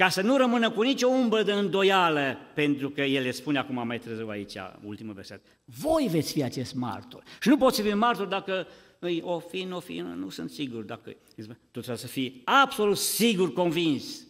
ca să nu rămână cu nicio umbră de îndoială, pentru că el le spune acum mai târziu aici, ultimul verset, voi veți fi acest martor. Și nu poți fi martor dacă îi o fi, nu o fi, nu sunt sigur dacă... Tu trebuie să fii absolut sigur, convins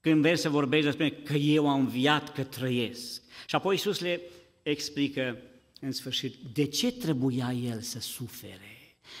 când vezi să vorbești despre că eu am înviat, că trăiesc. Și apoi Iisus le explică în sfârșit de ce trebuia El să sufere.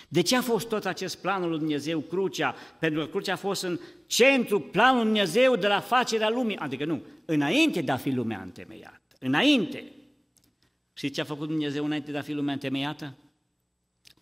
De ce a fost tot acest planul lui Dumnezeu, crucea? Pentru că crucea a fost în centru planul lui Dumnezeu de la facerea lumii, adică nu, înainte de a fi lumea întemeiată, înainte. Și ce a făcut Dumnezeu înainte de a fi lumea întemeiată?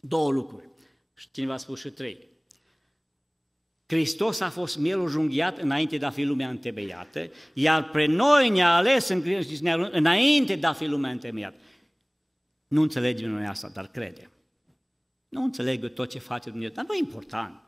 Două lucruri. Și cineva a spus și trei. Hristos a fost mielul junghiat înainte de a fi lumea întemeiată, iar pe noi ne-a ales în Hristos înainte de a fi lumea întemeiată. Nu înțelegem noi asta, dar credem. Nu înțeleg tot ce face Dumnezeu, dar nu e important.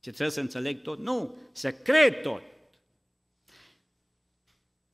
Ce trebuie să înțeleg tot? Nu, să cred tot.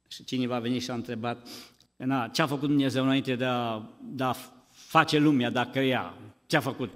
Și cineva a venit și a întrebat, na, ce a făcut Dumnezeu înainte de a, de a face lumea, de a crea? Ce a făcut?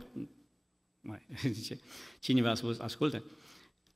Mai, zice, cineva a spus, ascultă,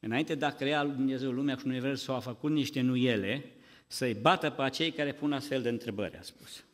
Înainte de a crea Dumnezeu lumea și Universul, a făcut niște nuiele să-i bată pe acei care pun astfel de întrebări, a spus.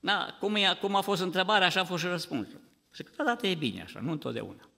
Da, cum, e, cum a fost întrebarea, așa a fost și răspunsul. Și câteodată e bine așa, nu întotdeauna.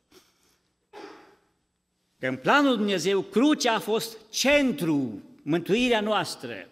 Că în planul Dumnezeu, crucea a fost centru, mântuirea noastră.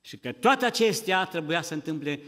Și că toate acestea trebuia să întâmple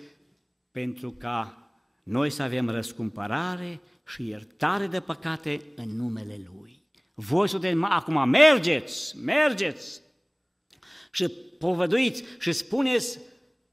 pentru ca noi să avem răscumpărare și iertare de păcate în numele Lui. Voi sunteți, acum mergeți, mergeți și povăduiți și spuneți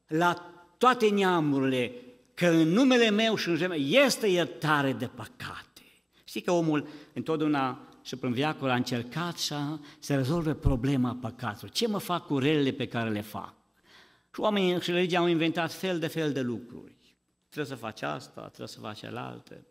la toate neamurile că în numele meu și în numele este iertare de păcate. Știi că omul întotdeauna și prin viacul a încercat să, să rezolve problema păcatului. Ce mă fac cu relele pe care le fac? Și oamenii și religia au inventat fel de fel de lucruri. Trebuie să faci asta, trebuie să faci cealaltă.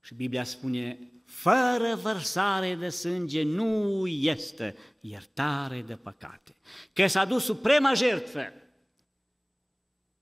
Și Biblia spune, fără vărsare de sânge nu este iertare de păcate. Că s-a dus suprema jertfă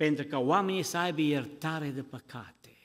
pentru că oamenii să aibă iertare de păcate.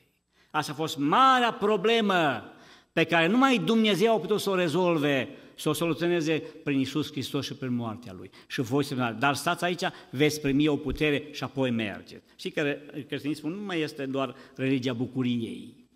Asta a fost marea problemă pe care numai Dumnezeu a putut să o rezolve, să o soluționeze prin Isus Hristos și prin moartea Lui. Și voi să dar stați aici, veți primi o putere și apoi mergeți. Știi că creștinismul nu mai este doar religia bucuriei,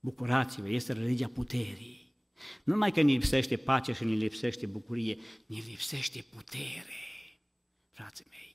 Bucurați-vă, este religia puterii. Nu numai că ne lipsește pace și ne lipsește bucurie, ne lipsește putere, frații mei.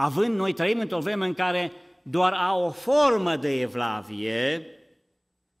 Având, noi trăim într-o vreme în care doar au o formă de evlavie,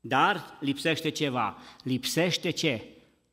dar lipsește ceva. Lipsește ce?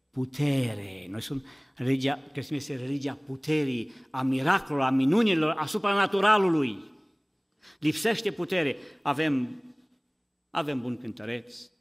Putere. Noi sunt religia, că este religia puterii, a miracolului, a minunilor, a supranaturalului. Lipsește putere. Avem, avem bun cântăreți,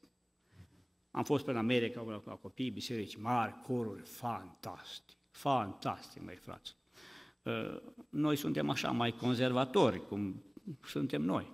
am fost pe în America cu la copii, biserici mari, coruri, fantastic, fantastic, mai frați. Uh, noi suntem așa mai conservatori, cum suntem noi.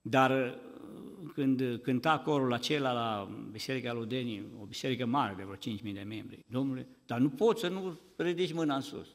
Dar uh, când cânta corul acela la Biserica Ludenii, o biserică mare de vreo 5.000 de membri, domnule, dar nu poți să nu ridici mâna în sus.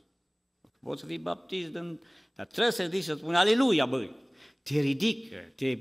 Poți să fii baptist, în... dar trebuie să ridici să spuni aleluia, băi. Te ridică, te...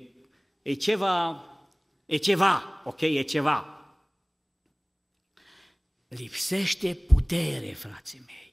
e ceva, e ceva, ok, e ceva. Lipsește putere, frații mei.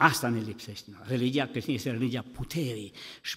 Asta ne lipsește. Religia creștină este religia puterii. Și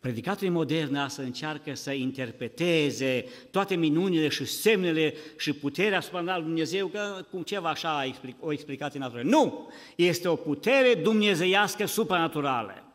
predicatorii moderni asta încearcă să interpreteze toate minunile și semnele și puterea supranaturală lui Dumnezeu că cum ceva așa o explicație naturală. Nu! Este o putere dumnezeiască supranaturală.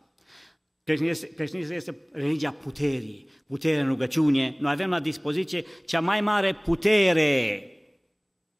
Creștinismul este religia puterii, putere în rugăciune. Noi avem la dispoziție cea mai mare putere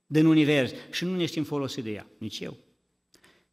din univers și nu ne știm folosi de ea, nici eu.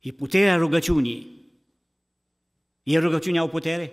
E puterea rugăciunii. E rugăciunea o putere?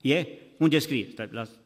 E? Unde scrie?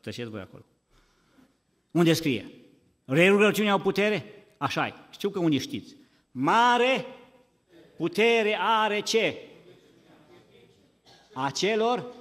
Tăceți voi acolo. Unde scrie? Re rugăciunea o putere? așa e. Știu că unii știți. Mare putere are ce? A celor?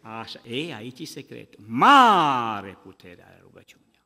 Așa. Ei, aici e secretul. Mare putere are rugăciunea.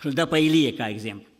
Și îl dă pe Ilie ca exemplu.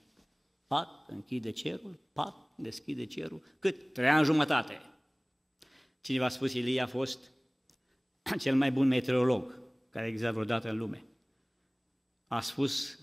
Pat, închide cerul, pat, deschide cerul, cât? Trei ani jumătate. Cineva a spus, Ilie a fost cel mai bun meteorolog care a existat vreodată în lume. A spus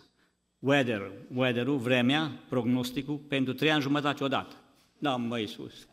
weather, weather-ul, vremea, prognosticul, pentru trei ani jumătate odată. Da, mă, Iisus.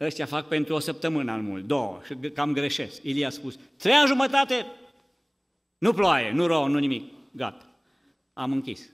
Ăștia fac pentru o săptămână al mult, două, și cam greșesc. Ilie a spus, trei ani jumătate, nu ploaie, nu rouă, nu nimic, gata. Am închis.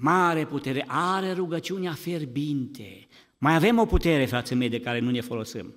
Mare putere, are rugăciunea fierbinte. Mai avem o putere, frații mei, de care nu ne folosim.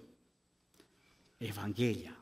Evanghelia.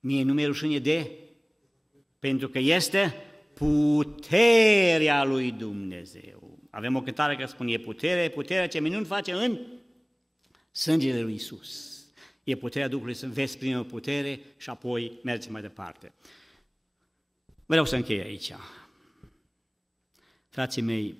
Mie nu mi-e rușine de, pentru că este puterea lui Dumnezeu. Avem o cântare care spune, e putere, puterea ce minuni face în sângele lui Isus. E puterea Duhului să vezi primă putere și apoi mergi mai departe. Vreau să închei aici. Frații mei,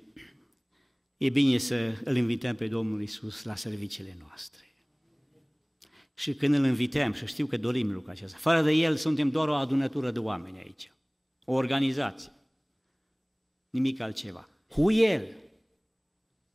e bine să îl invităm pe Domnul Isus la serviciile noastre. Și când îl invităm, și știu că dorim lucrul acesta, fără de el suntem doar o adunătură de oameni aici, o organizație, nimic altceva. Cu el,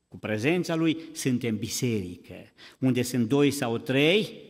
cu prezența lui, suntem biserică. Unde sunt doi sau trei,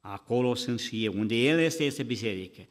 acolo sunt și eu. Unde el este, este biserică.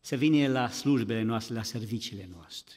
Să vină la slujbele noastre, la serviciile noastre.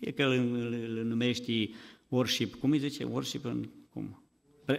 Fie că îl, îl, îl numești worship, cum îi zice? Worship în, cum?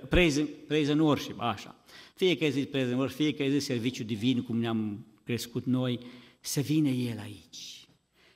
Praise, praise and worship, așa. Fie că îi zici praise and worship, fie că îi zici serviciu divin, cum ne-am crescut noi, să vină El aici.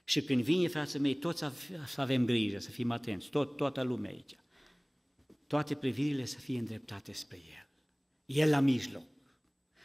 Și când vine, frații mei, toți să avem grijă, să fim atenți, tot, toată lumea aici. Toate privirile să fie îndreptate spre El. El la mijloc.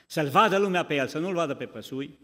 Să-L vadă lumea pe El, să nu-L vadă pe păsui,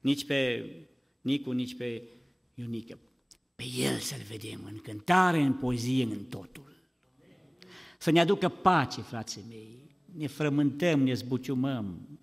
nici pe Nicu, nici pe Ionică pe El să-L vedem în cântare, în poezie, în totul. Să ne aducă pace, frații mei. Ne frământăm, ne zbuciumăm.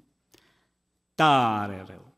Tare rău.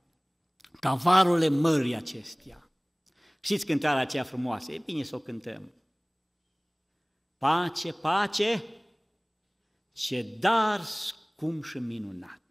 Cavarule mării acestea. Știți cântarea aceea frumoasă? E bine să o cântăm. Pace, pace, ce dar scum și minunat.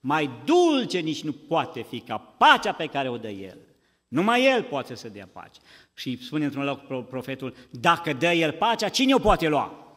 Mai dulce nici nu poate fi ca pacea pe care o dă El. Numai El poate să dea pace. Și spune într-un loc profetul, dacă dă El pacea, cine o poate lua?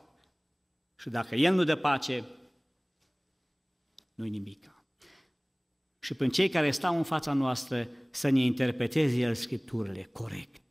Și dacă El nu dă pace, nu-i nimic. Și prin cei care stau în fața noastră să ne interpreteze El Scripturile corect.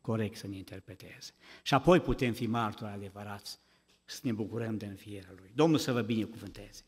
Corect să ne interpreteze. Și apoi putem fi martori adevărați să ne bucurăm de înfierea Lui. Domnul să vă binecuvânteze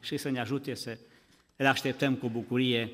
și să ne ajute să îl așteptăm cu bucurie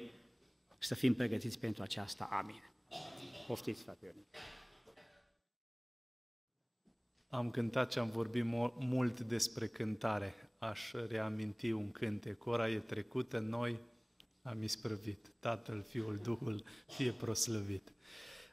și să fim pregătiți pentru aceasta. Amin. Poftiți, frate Ionic. Am cântat și am vorbit mult despre cântare. Aș reaminti un cântec. Ora e trecută, noi am isprăvit. Tatăl, Fiul, Duhul, fie proslăvit.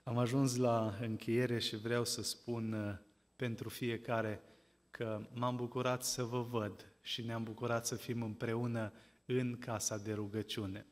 Am ajuns la încheiere și vreau să spun uh, pentru fiecare că m-am bucurat să vă văd și ne-am bucurat să fim împreună în casa de rugăciune.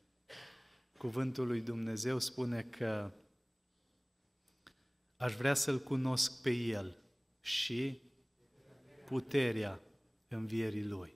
Cuvântul lui Dumnezeu spune că aș vrea să-L cunosc pe El și puterea învierii Lui.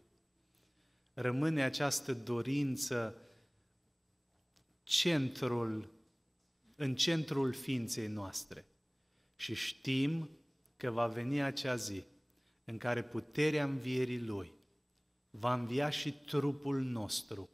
Rămâne această dorință centrul, în centrul ființei noastre. Și știm că va veni acea zi în care puterea învierii Lui va învia și trupul nostru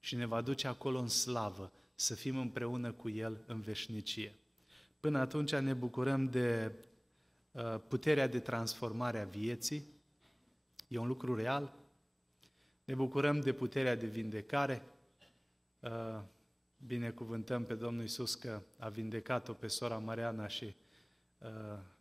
și ne va duce acolo în slavă, să fim împreună cu El în veșnicie. Până atunci ne bucurăm de uh, puterea de transformare a vieții, e un lucru real. Ne bucurăm de puterea de vindecare, uh, binecuvântăm pe Domnul Isus că a vindecat-o pe sora Mariana și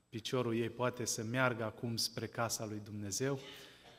piciorul ei poate să meargă acum spre casa lui Dumnezeu.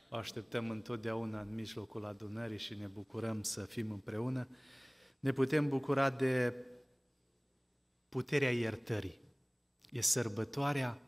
O așteptăm întotdeauna în mijlocul adunării și ne bucurăm să fim împreună. Ne putem bucura de puterea iertării. E sărbătoarea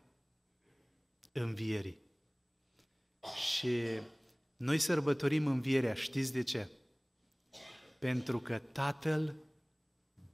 învierii. Și noi sărbătorim învierea, știți de ce? Pentru că Tatăl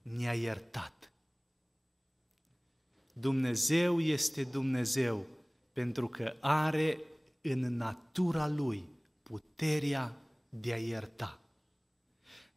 ne-a iertat. Dumnezeu este Dumnezeu pentru că are în natura Lui puterea de a ierta.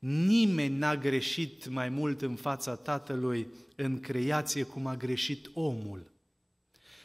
Nimeni n-a greșit mai mult în fața Tatălui în creație cum a greșit omul.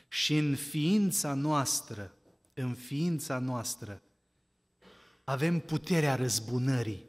Și în ființa noastră, în ființa noastră, avem puterea răzbunării.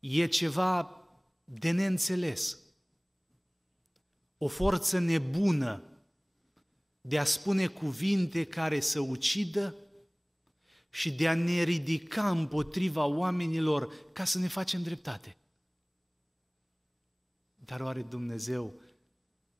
E ceva de neînțeles. O forță nebună de a spune cuvinte care să ucidă și de a ne ridica împotriva oamenilor ca să ne facem dreptate. Dar oare Dumnezeu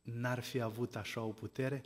n-ar fi avut așa o putere?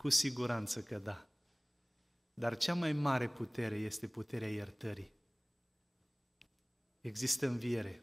Cu siguranță că da. Dar cea mai mare putere este puterea iertării. Există înviere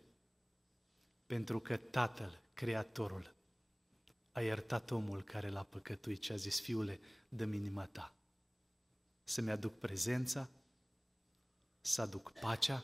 pentru că Tatăl, Creatorul, a iertat omul care l-a păcătuit și a zis, fiule, dă minima ta. Să-mi aduc prezența, să aduc pacea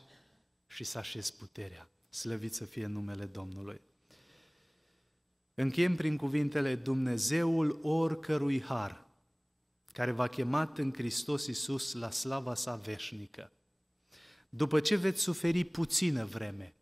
și să așez puterea. Slăvit să fie numele Domnului. Încheiem prin cuvintele Dumnezeul oricărui har, care v-a chemat în Hristos Iisus la slava sa veșnică. După ce veți suferi puțină vreme,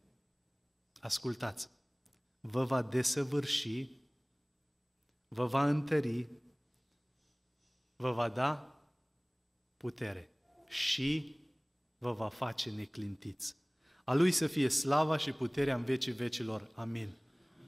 ascultați, vă va desăvârși, vă va întări, vă va da putere și vă va face neclintiți. A Lui să fie slava și puterea în vecii vecilor. Amin.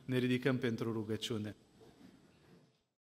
Ne ridicăm pentru rugăciune.